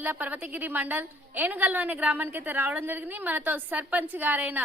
జిల్లా పర్వతగిరి మండల్ ఏనుగల్లు అనే గ్రామానికి అయితే రావడం జరిగింది. మనతో సర్పంచ్ గారైన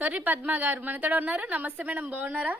తొర్రి పద్మ గారు మనతో ఉన్నారు. నమస్తే మేడం బాగున్నారా?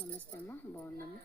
నమస్తే అమ్మా బాగున్నాము.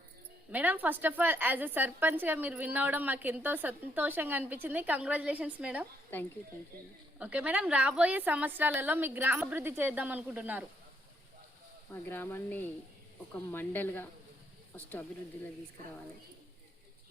Madam first of all as a సర్పంచ్గా మీరు విన్ అవడం మాకు ఎంతో సంతోషంగా అనిపించింది. Congratulations madam. Thank you thank you okay madam రాబోయే సంవత్సరాలలో మీ గ్రామ అభివృద్ధి చేద్దాం అనుకుంటున్నారు. మా గ్రామాన్ని ఒక మండల్గా ఫస్ట్ అభివృద్ధిలో తీసుకురావాలి.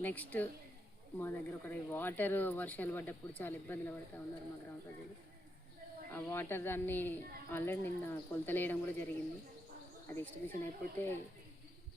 నెక్స్ట్ మా దగ్గర ఒక వాటర్ వర్షాలు పడ్డప్పుడు చాలా ఇబ్బందులు పడుతూ ఉన్నారు మా గ్రామ ప్రజలు. ఆ వాటర్ దాన్ని ఆల్రెడీ నిన్న కొలతలేయడం కూడా జరిగింది. అది ఎక్స్టిబిషన్ అయిపోతే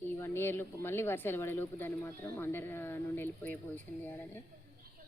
ఈ వన్ ఇయర్ మళ్ళీ వర్షాలు పడేలోపు దాన్ని మాత్రం అండర్ నుండి వెళ్ళిపోయే పొజిషన్ చేయాలని.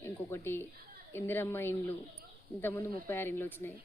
ఇంకొకటి ఇందిరమ్మ ఇండ్లు. ఇంతకుముందు ముప్పై ఆరు ఇండ్లు వచ్చినాయి.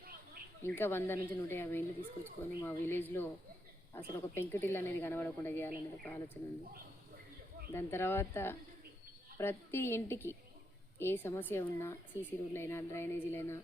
ఇంకా వంద నుంచి నూట యాభై ఇండ్లు తీసుకొచ్చుకొని మా విలేజ్లో అసలు ఒక పెంకుటిల్లు అనేది కనబడకుండా చేయాలనేది ఒక ఆలోచన ఉంది. దాని తర్వాత ప్రతి ఇంటికి ఏ సమస్య ఉన్నా సీసీ రోడ్లైనా డ్రైనేజీలైనా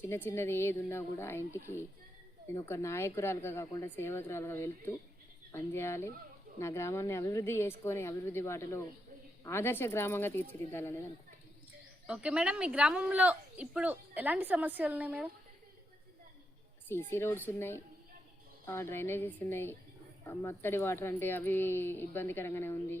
చిన్న చిన్నది ఏది ఉన్నా కూడా ఆ ఇంటికి నేను ఒక నాయకురాలుగా కాకుండా సేవకురాలుగా వెళ్తూ పనిచేయాలి. నా గ్రామాన్ని అభివృద్ధి చేసుకొని అభివృద్ధి బాటలో ఆదర్శ గ్రామంగా తీర్చిదిద్దాలనేది అనుకుంటున్నాను. ఓకే మేడం మీ గ్రామంలో ఇప్పుడు ఎలాంటి సమస్యలు ఉన్నాయి మేడం? సీసీ రోడ్స్ ఉన్నాయి ఆ డ్రైనేజెస్ ఉన్నాయి మత్తడి వాటర్ అంటే అవి ఇబ్బందికరంగానే ఉంది.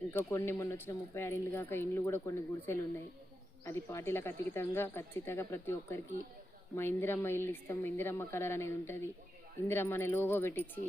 ఇంకా కొన్ని మొన్న వచ్చిన ముప్పై ఆరు ఇండ్లు కాక ఇండ్లు కూడా కొన్ని గుడిసెలు ఉన్నాయి. అది పార్టీలకు అతీతంగా ఖచ్చితంగా ప్రతి ఒక్కరికి మా ఇందిరమ్మ ఇల్లు ఇస్తాం ఇందిరమ్మ కలర్ అనేది ఉంటుంది. ఇందిరమ్మ అనే లోగో పెట్టించి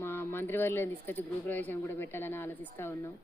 మా మంత్రివర్యులను తీసుకొచ్చి గృహప్రవేశం కూడా పెట్టాలని ఆలోచిస్తూ ఉన్నాం.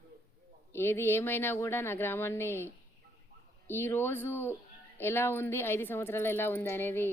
ఏది ఏమైనా కూడా నా గ్రామాన్ని ఈరోజు ఎలా ఉంది ఐదు సంవత్సరాలు ఎలా ఉంది అనేది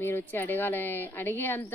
మీరు వచ్చి అడగాల అడిగే అంత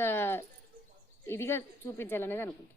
ఇదిగా చూపించాలనేది అనుకుంటున్నాను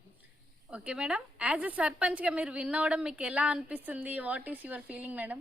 ఓకే మేడం. యాజ్ ఎ సర్పంచ్గా మీరు విన్ అవ్వడం మీకు ఎలా అనిపిస్తుంది? What is your feeling madam?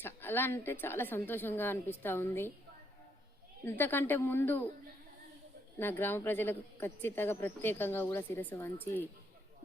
చాలా అంటే చాలా సంతోషంగా అనిపిస్తూ ఉంది. ఇంతకంటే ముందు నా గ్రామ ప్రజలకు ఖచ్చితంగా ప్రత్యేకంగా కూడా శిరస్సు వంచి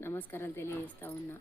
నమస్కారం తెలియజేస్తూ ఉన్నా.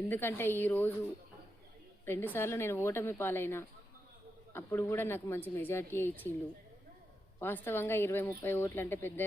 ఎందుకంటే ఈరోజు రెండుసార్లు నేను ఓటమి పాలైనా అప్పుడు కూడా నాకు మంచి మెజార్టీ ఇచ్చిండు వాస్తవంగా ఇరవై ముప్పై ఓట్లు అంటే పెద్ద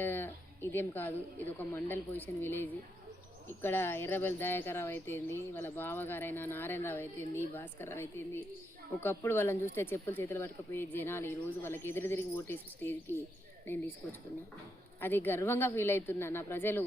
ఇదేం కాదు. ఇది ఒక మండల్ పొజిషన్ విలేజ్. ఇక్కడ ఎర్రబెల్ దయాకరావు అయితేంది వాళ్ళ బావగారైన నారాయణరావు అయితేంది భాస్కర్ రావు అయితేంది. ఒకప్పుడు వాళ్ళని చూస్తే చెప్పులు చేతులు పట్టుకుపోయే జనాలు ఈరోజు వాళ్ళకి ఎదురు తిరిగి ఓటేసి స్టేజ్కి నేను తీసుకొచ్చుకున్నా. అది గర్వంగా ఫీల్ అవుతున్నా నా ప్రజలు.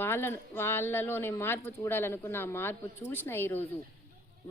వాళ్ళ వాళ్ళలో నేను మార్పు చూడాలనుకున్న ఆ మార్పు చూసిన ఈరోజు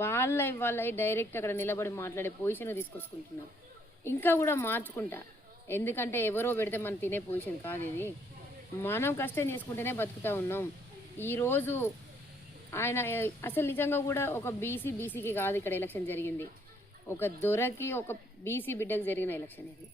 వాళ్ళ వాళ్ళ డైరెక్ట్ అక్కడ నిలబడి మాట్లాడే పొజిషన్ తీసుకొచ్చుకుంటున్నాం. ఇంకా కూడా మార్చుకుంటా. ఎందుకంటే ఎవరో పెడితే మనం తినే పొజిషన్ కాదు ఇది. మనం కష్టం చేసుకుంటేనే బతుకుతా ఉన్నాం. ఈరోజు ఆయన అసలు నిజంగా కూడా ఒక బీసీ బీసీకి కాదు ఇక్కడ ఎలక్షన్ జరిగింది. ఒక దొరకి ఒక బీసీ బిడ్డకి జరిగిన ఎలక్షన్ ఇది.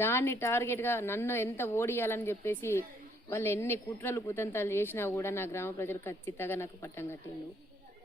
దాన్ని టార్గెట్గా నన్ను ఎంత ఓడియాలని చెప్పేసి వాళ్ళు ఎన్ని కుట్రలు కుతంతాలు చేసినా కూడా నా గ్రామ ప్రజలు ఖచ్చితంగా నాకు పట్టం కట్టిండు.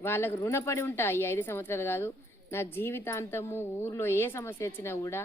వాళ్ళకు రుణపడి ఉంటా ఈ ఐదు సంవత్సరాలు కాదు నా జీవితాంతము ఊర్లో ఏ సమస్య వచ్చినా కూడా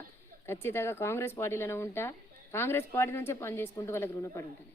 ఖచ్చితంగా కాంగ్రెస్ పార్టీలోనే ఉంటా. కాంగ్రెస్ పార్టీ నుంచే పని చేసుకుంటూ వాళ్ళకి రుణపడి ఉంటాను.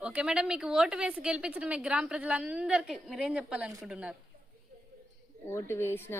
ఓకే మేడం మీకు ఓటు వేసి గెలిపించిన మీ గ్రామ ప్రజలందరికీ మీరేం చెప్పాలనుకుంటున్నారు? ఓటు వేసిన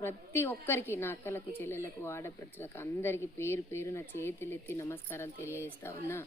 ప్రతి ఒక్కరికి నా అక్కలకు చెల్లెలకు ఆడపడుచులకు అందరికీ పేరు పేరు నా చేతులెత్తి నమస్కారాలు తెలియజేస్తా ఉన్నా.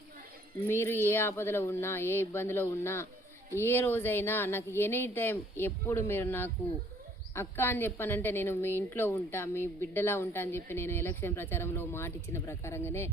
మీరు ఏ ఆపదలో ఉన్నా ఏ ఇబ్బందిలో ఉన్నా ఏ రోజైనా నాకు ఎనీ టైం ఎప్పుడు మీరు నాకు అక్క అని చెప్పానంటే నేను మీ ఇంట్లో ఉంటా మీ బిడ్డలా ఉంటా అని చెప్పి నేను ఎలక్షన్ ప్రచారంలో మాట ఇచ్చిన ప్రకారంగానే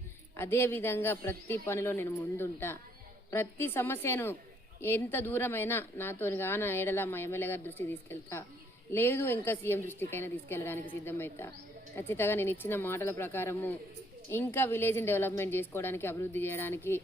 అదే విధంగా ప్రతి పనిలో నేను ముందుంటా. ప్రతి సమస్యను ఎంత దూరమైనా నాతో గాన ఏడల మా ఎమ్మెల్యే గారి దృష్టికి తీసుకెళ్తా. లేదు ఇంకా సీఎం దృష్టికైనా తీసుకెళ్ళడానికి సిద్ధమవుతా ఖచ్చితంగా నేను ఇచ్చిన మాటల ప్రకారము ఇంకా విలేజ్ని డెవలప్మెంట్ చేసుకోవడానికి అభివృద్ధి చేయడానికి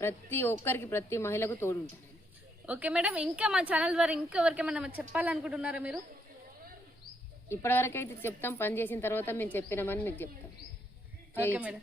ప్రతి ఒక్కరికి ప్రతి మహిళకు తోడుంటాను ఓకే మేడం ఇంకా మా ఛానల్ ద్వారా ఇంకా ఎవరికేమైనా చెప్పాలనుకుంటున్నారా మీరు? ఇప్పటివరకైతే చెప్తాం పని చేసిన తర్వాత మేము చెప్పినామని మీకు చెప్తాం. Okay madam.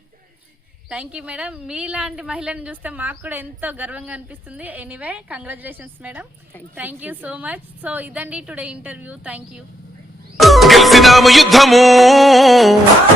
Thank you madam మీలాంటి మహిళను చూస్తే మాకు కూడా ఎంతో గర్వంగా అనిపిస్తుంది. Anyway congratulations madam thank you so much so ఇదండి టుడే ఇంటర్వ్యూ థ్యాంక్ యూ గెలిచినాము యుద్ధము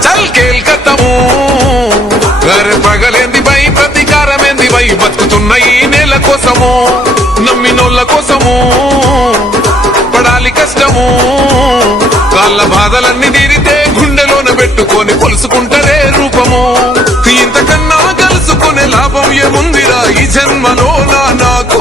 చల్ కేల్కత్తము. అరే పగలేంది బై ప్రతీకారమేంది బై బతుకుతున్న ఈ నేల కోసము నమ్మినోళ్ళ కోసము. పడాలి కష్టము వాళ్ళ బాధలన్నీ తీరితే గుండెలోన పెట్టుకొని పొలుసుకుంటదే లాభం ఏముందిరా ఈ జన్మలోనా నాకు.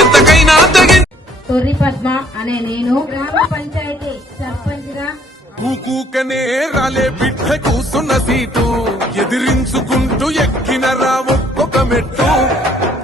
ఎంతకైనా తగి తొర్రి పద్మ అనే నేను గ్రామ పంచాయతీ సర్పంచ్గా కూకూకనే రాలే బిడ్డ కూసున్న సీటు. ఎదిరించుకుంటూ ఎక్కినరా ఒక్కొక్క మెట్టు.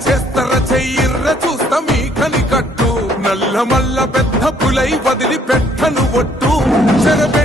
చేస్తర చెయ్యిర్ర చూస్తా మీ కని కట్టు నల్ల మల్ల పెద్ద పులై వదిలి పెట్టను ఒట్టు. చెరబెట్టినో